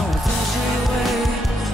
我总是以为，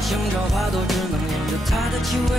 想找花朵，只能闻着它的气味。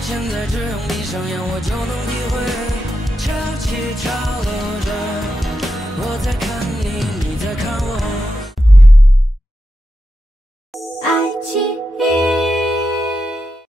现在，只用闭上眼，我就能体会。